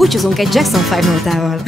búcsúzunk egy Jackson 5 nótával.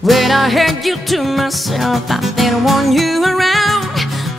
When I had you to myself, I didn't want you around.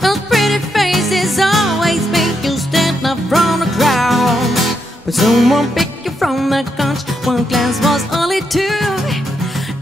Those pretty faces always make you stand up from the crowd. But someone picked you from the bunch. One glance was only two.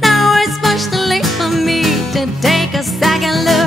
Now it's much too late for me to take a second look.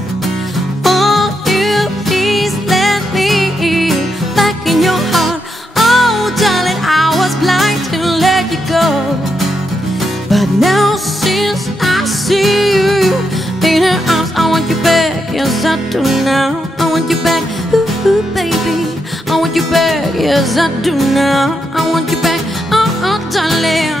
I do now. I want you back. Ooh, ooh, baby. I want you back. Yes, I do now. I want you back. Oh, oh, darling.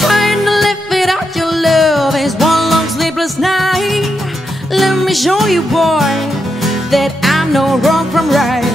Trying to live without your love is one long sleepless night. Let me show you, boy, that I know wrong from right.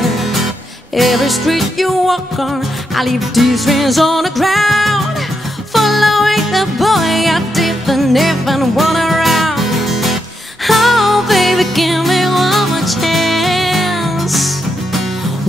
Every street you walk on, I leave these rings on the ground.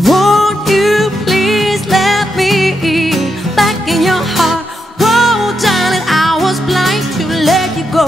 Won't you please let me back in your heart? Oh, darling, I was blind to let you go.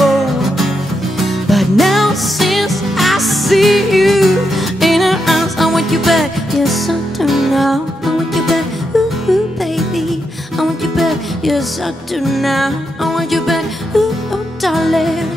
But now, since I see you in her arms, I want you back. Yes, I do now. I want you back. Ooh, ooh, baby. I want you back. Yes, I do now. I want you back. Ooh, oh, darling.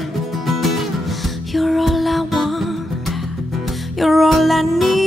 You're all I want. You're all I need.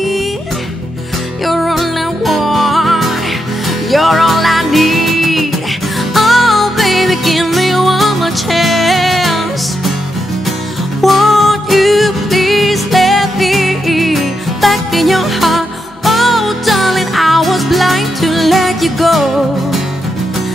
In your heart? Oh, darling, I was blind to let you go.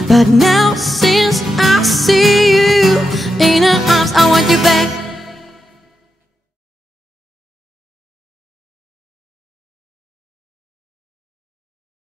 But now, since I see you in her arms, I want you back.